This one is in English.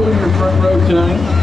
go in your front row tonight?